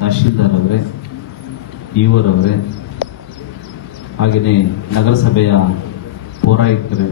ತಹಶೀಲ್ದಾರ್ ಅವರೇ ಇವರವರೇ ಹಾಗೆಯೇ ನಗರಸಭೆಯ ಪೌರಾಯುಕ್ತರೇ,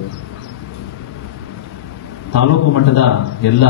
ತಾಲೂಕು ಮಟ್ಟದ ಎಲ್ಲ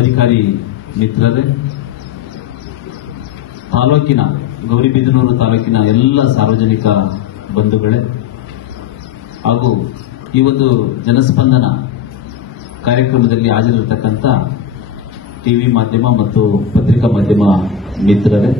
ಅಧಿಕಾರಿ ಮಿತ್ರರೇ, ತಾಲೂಕಿನ ಗೌರಿಬಿದನೂರು ತಾಲೂಕಿನ ಎಲ್ಲ ಸಾರ್ವಜನಿಕ ಬಂಧುಗಳೇ, ಹಾಗೂ ಈ ಒಂದು ಜನಸ್ಪಂದನ ಕಾರ್ಯಕ್ರಮದಲ್ಲಿ ಹಾಜರಿರತಕ್ಕಂಥ ಟಿವಿ ಮಾಧ್ಯಮ ಮತ್ತು ಪತ್ರಿಕಾ ಮಾಧ್ಯಮ ಮಿತ್ರರೇ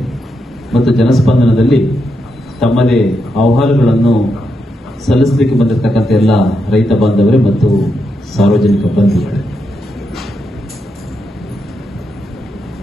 ಮತ್ತು ಜನಸ್ಪಂದನದಲ್ಲಿ ತಮ್ಮದೇ ಅಹವಾಲುಗಳನ್ನು ಸಲ್ಲಿಸಲಿಕ್ಕೆ ಬಂದಿರತಕ್ಕಂಥ ಎಲ್ಲ ರೈತ ಬಾಂಧವರೇ ಮತ್ತು ಸಾರ್ವಜನಿಕ ಬಂಧುಗಳೇ.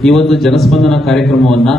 ಈ ಒಂದು ಜನಸ್ಪಂದನ ಕಾರ್ಯಕ್ರಮವನ್ನ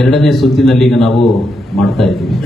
ಎರಡನೇ ಸುತ್ತಿನಲ್ಲಿ ಈಗ ನಾವು ಮಾಡ್ತಾ ಇದ್ದೀವಿ.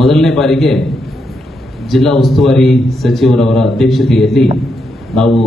ಮೊದಲನೇ ಬಾರಿಗೆ ಜಿಲ್ಲಾ ಉಸ್ತುವಾರಿ ಸಚಿವರವರ ಅಧ್ಯಕ್ಷತೆಯಲ್ಲಿ ನಾವು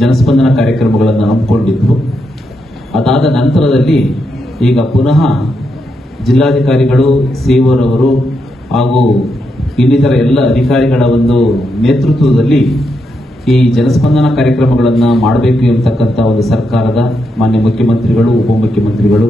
ಜನಸ್ಪಂದನ ಕಾರ್ಯಕ್ರಮಗಳನ್ನು ಹಮ್ಮಿಕೊಂಡಿದ್ವು ಅದಾದ ನಂತರದಲ್ಲಿ ಈಗ ಪುನಃ ಜಿಲ್ಲಾಧಿಕಾರಿಗಳು, ಸಿಒರವರು ಹಾಗೂ ಇನ್ನಿತರ ಎಲ್ಲ ಅಧಿಕಾರಿಗಳ ಒಂದು ನೇತೃತ್ವದಲ್ಲಿ ಈ ಜನಸ್ಪಂದನ ಕಾರ್ಯಕ್ರಮಗಳನ್ನು ಮಾಡಬೇಕು ಎಂಬತಕ್ಕಂಥ ಒಂದು ಸರ್ಕಾರದ ಮಾನ್ಯ ಮುಖ್ಯಮಂತ್ರಿಗಳು, ಉಪಮುಖ್ಯಮಂತ್ರಿಗಳು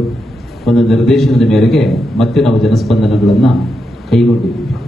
ಒಂದು ನಿರ್ದೇಶನದ ಮೇರೆಗೆ ಮತ್ತೆ ನಾವು ಜನಸ್ಪಂದನಗಳನ್ನು ಕೈಗೊಂಡಿದ್ದೀವಿ.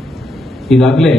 ಈಗಾಗಲೇ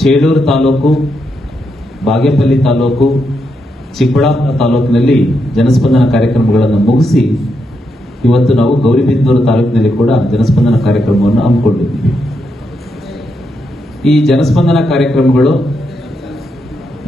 ಚೇಳೂರು ತಾಲೂಕು, ಬಾಗೇಪಲ್ಲಿ ತಾಲೂಕು ಚಿಕ್ಕಬಳ್ಳಾಪುರ ತಾಲೂಕಿನಲ್ಲಿ ಜನಸ್ಪಂದನ ಕಾರ್ಯಕ್ರಮಗಳನ್ನು ಮುಗಿಸಿ ಇವತ್ತು ನಾವು ಗೌರಿಬಿದ್ದೂರು ತಾಲೂಕಿನಲ್ಲಿ ಕೂಡ ಜನಸ್ಪಂದನ ಕಾರ್ಯಕ್ರಮವನ್ನು ಹಮ್ಮಿಕೊಂಡಿದ್ದೀವಿ. ಈ ಜನಸ್ಪಂದನ ಕಾರ್ಯಕ್ರಮಗಳು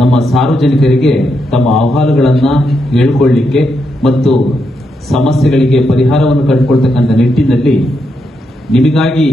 ನಮ್ಮ ಸಾರ್ವಜನಿಕರಿಗೆ ತಮ್ಮ ಅಹವಾಲುಗಳನ್ನು ಹೇಳ್ಕೊಳ್ಳಿಕ್ಕೆ ಮತ್ತು ಸಮಸ್ಯೆಗಳಿಗೆ ಪರಿಹಾರವನ್ನು ಕಂಡುಕೊಳ್ತಕ್ಕಂಥ ನಿಟ್ಟಿನಲ್ಲಿ ನಿಮಗಾಗಿ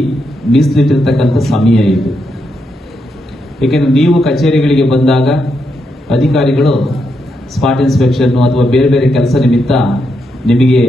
ಮೀಸಲಿಟ್ಟಿರ್ತಕ್ಕಂಥ ಸಮಯ ಇದು. ಏಕೆಂದರೆ ನೀವು ಕಚೇರಿಗಳಿಗೆ ಬಂದಾಗ ಅಧಿಕಾರಿಗಳು ಸ್ಪಾಟ್ ಇನ್ಸ್ಪೆಕ್ಷನ್ ಅಥವಾ ಬೇರೆ ಬೇರೆ ಕೆಲಸ ನಿಮಿತ್ತ ನಿಮಗೆ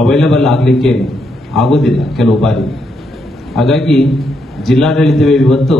ಅವೈಲಬಲ್ ಆಗಲಿಕ್ಕೆ ಆಗೋದಿಲ್ಲ ಕೆಲವು ಬಾರಿ. ಹಾಗಾಗಿ ಜಿಲ್ಲಾಡಳಿತವೇ ಇವತ್ತು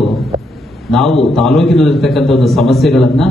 ನಾವು ತಾಲೂಕಿನಲ್ಲಿರ್ತಕ್ಕಂಥ ಒಂದು ಸಮಸ್ಯೆಗಳನ್ನ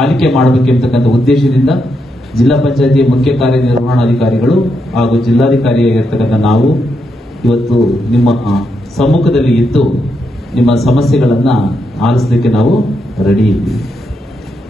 ಆಲಿಕೆ ಮಾಡಬೇಕೆಂಬತಕ್ಕಂಥ ಉದ್ದೇಶದಿಂದ ಜಿಲ್ಲಾ ಪಂಚಾಯತಿ ಮುಖ್ಯ ಕಾರ್ಯನಿರ್ವಹಣಾಧಿಕಾರಿಗಳು ಹಾಗೂ ಜಿಲ್ಲಾಧಿಕಾರಿಯಾಗಿರ್ತಕ್ಕಂಥ ನಾವು ಇವತ್ತು ನಿಮ್ಮ ಸಮ್ಮುಖದಲ್ಲಿ ಇದ್ದು ನಿಮ್ಮ ಸಮಸ್ಯೆಗಳನ್ನ ಆಲಿಸಲಿಕ್ಕೆ ನಾವು ರೆಡಿ ಇದ್ದೀವಿ.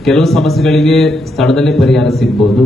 ಕೆಲವು ಸಮಸ್ಯೆಗಳಿಗೆ ಸ್ಥಳದಲ್ಲೇ ಪರಿಹಾರ ಸಿಗ್ಬೋದು.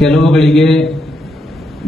ಕೆಲವುಗಳಿಗೆ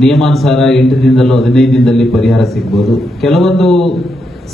ನಿಯಮಾನುಸಾರ ಎಂಟು ದಿನದಲ್ಲೂ ಹದಿನೈದು ದಿನದಲ್ಲಿ ಪರಿಹಾರ ಸಿಗ್ಬೋದು. ಕೆಲವೊಂದು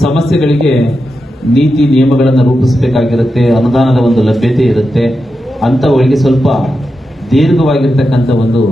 ಸಮಸ್ಯೆಗಳಿಗೆ ನೀತಿ ನಿಯಮಗಳನ್ನು ರೂಪಿಸಬೇಕಾಗಿರುತ್ತೆ, ಅನುದಾನದ ಒಂದು ಲಭ್ಯತೆ ಇರುತ್ತೆ. ಅಂಥವುಗಳಿಗೆ ಸ್ವಲ್ಪ ದೀರ್ಘವಾಗಿರ್ತಕ್ಕಂಥ ಒಂದು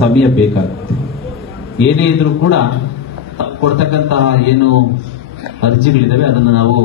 ಸಮಯ ಬೇಕಾಗುತ್ತೆ. ಏನೇ ಇದ್ರೂ ಕೂಡ ಕೊಡ್ತಕ್ಕಂತಹ ಏನು ಅರ್ಜಿಗಳಿದ್ದಾವೆ, ಅದನ್ನು ನಾವು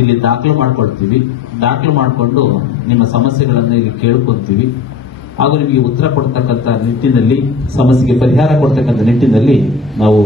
ಇಲ್ಲಿ ದಾಖಲು ಮಾಡ್ಕೊಳ್ತೀವಿ. ದಾಖಲು ಮಾಡಿಕೊಂಡು ನಿಮ್ಮ ಸಮಸ್ಯೆಗಳನ್ನು ಇಲ್ಲಿ ಕೇಳ್ಕೊಂತೀವಿ. ಹಾಗೂ ನಿಮಗೆ ಉತ್ತರ ಕೊಡ್ತಕ್ಕಂಥ ನಿಟ್ಟಿನಲ್ಲಿ, ಸಮಸ್ಯೆಗೆ ಪರಿಹಾರ ಕೊಡ್ತಕ್ಕಂಥ ನಿಟ್ಟಿನಲ್ಲಿ ನಾವು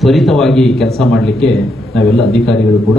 ತ್ವರಿತವಾಗಿ ಕೆಲಸ ಮಾಡಲಿಕ್ಕೆ ನಾವೆಲ್ಲ ಅಧಿಕಾರಿಗಳು ಕೂಡ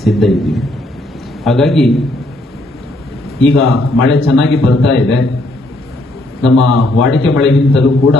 ಸಿದ್ಧ ಇದ್ದೀವಿ. ಹಾಗಾಗಿ ಈಗ ಮಳೆ ಚೆನ್ನಾಗಿ ಬರ್ತಾ ಇದೆ. ನಮ್ಮ ವಾಡಿಕೆ ಮಳೆಗಿಂತಲೂ ಕೂಡ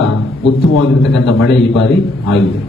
ಉತ್ತಮವಾಗಿರ್ತಕ್ಕಂಥ ಮಳೆ ಈ ಬಾರಿ ಆಗಿದೆ.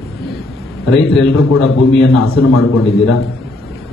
ರೈತರೆಲ್ಲರೂ ಕೂಡ ಭೂಮಿಯನ್ನು ಹಸನು ಮಾಡಿಕೊಂಡಿದ್ದೀರಾ?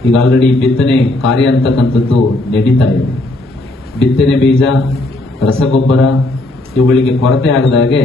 ಈಗ ಆಲ್ರೆಡಿ ಬಿತ್ತನೆ ಕಾರ್ಯ ಅಂತಕ್ಕಂಥದ್ದು ನಡೀತಾ ಇದೆ. ಬಿತ್ತನೆ ಬೀಜ, ರಸಗೊಬ್ಬರ ಇವುಗಳಿಗೆ ಕೊರತೆ ಆಗದಾಗೆ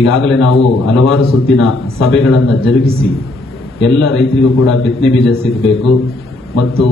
ಈಗಾಗಲೇ ನಾವು ಹಲವಾರು ಸುತ್ತಿನ ಸಭೆಗಳನ್ನು ಜರುಗಿಸಿ ಎಲ್ಲ ರೈತರಿಗೂ ಕೂಡ ಬಿತ್ತನೆ ಬೀಜ ಸಿಗಬೇಕು ಮತ್ತು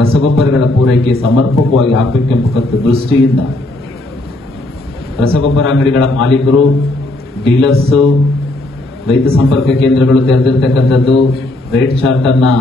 ರಸಗೊಬ್ಬರಗಳ ಪೂರೈಕೆ ಸಮರ್ಪಕವಾಗಿ ಆಗಬೇಕೆಂಬತಕ್ಕಂಥ ದೃಷ್ಟಿಯಿಂದ ರಸಗೊಬ್ಬರ ಅಂಗಡಿಗಳ ಮಾಲೀಕರು, ಡೀಲರ್ಸು, ರೈತ ಸಂಪರ್ಕ ಕೇಂದ್ರಗಳು ತೆರೆದಿರ್ತಕ್ಕಂಥದ್ದು, ರೇಟ್ ಚಾರ್ಟನ್ನು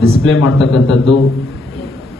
ಡಿಸ್ಪ್ಲೇ ಮಾಡ್ತಕ್ಕಂಥದ್ದು,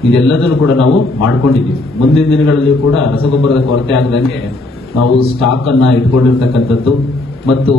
ಇದೆಲ್ಲದನ್ನು ಕೂಡ ನಾವು ಮಾಡ್ಕೊಂಡಿದ್ದೀವಿ. ಮುಂದಿನ ದಿನಗಳಲ್ಲಿ ಕೂಡ ರಸಗೊಬ್ಬರದ ಕೊರತೆ ಆಗದಂಗೆ ನಾವು ಸ್ಟಾಕ್ ಅನ್ನ ಇಟ್ಕೊಂಡಿರ್ತಕ್ಕಂಥದ್ದು ಮತ್ತು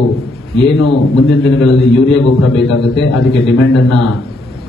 ಏನು ಮುಂದಿನ ದಿನಗಳಲ್ಲಿ ಯೂರಿಯಾ ಗೊಬ್ಬರ ಬೇಕಾಗುತ್ತೆ, ಅದಕ್ಕೆ ಡಿಮ್ಯಾಂಡ್ ಅನ್ನ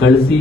ಕಳಿಸಿ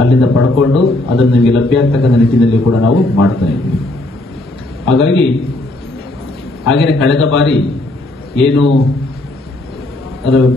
ಅಲ್ಲಿಂದ ಪಡ್ಕೊಂಡು ಅದನ್ನು ನಿಮಗೆ ಲಭ್ಯ ಆಗ್ತಕ್ಕಂಥ ನಿಟ್ಟಿನಲ್ಲಿ ಕೂಡ ನಾವು ಮಾಡ್ತಾ ಇದ್ದೀವಿ. ಹಾಗಾಗಿ ಹಾಗೆಯೇ ಕಳೆದ ಬಾರಿ ಏನು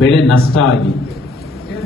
ಬೆಳೆ ನಷ್ಟ ಆಗಿ,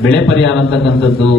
ಬೆಳೆ ಪರಿಹಾರ ಅಂತಕ್ಕಂಥದ್ದು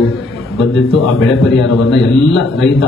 ಬಂದಿತ್ತು, ಆ ಬೆಳೆ ಪರಿಹಾರವನ್ನ ಎಲ್ಲ ರೈತ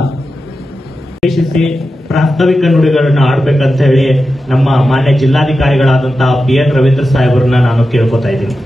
ವಿಶೇಷಿಸಿ ಪ್ರಾಸ್ತಾವಿಕ ನುಡಿಗಳನ್ನು ಆಡ್ಬೇಕಂತ ಹೇಳಿ ನಮ್ಮ ಮಾನ್ಯ ಜಿಲ್ಲಾಧಿಕಾರಿಗಳಾದಂತಹ ಪಿ ಎನ್ ರವೀಂದ್ರ ಸಾಹೇಬ್ರನ್ನ ನಾನು ಕೇಳ್ಕೊತಾ ಇದ್ದೀನಿ.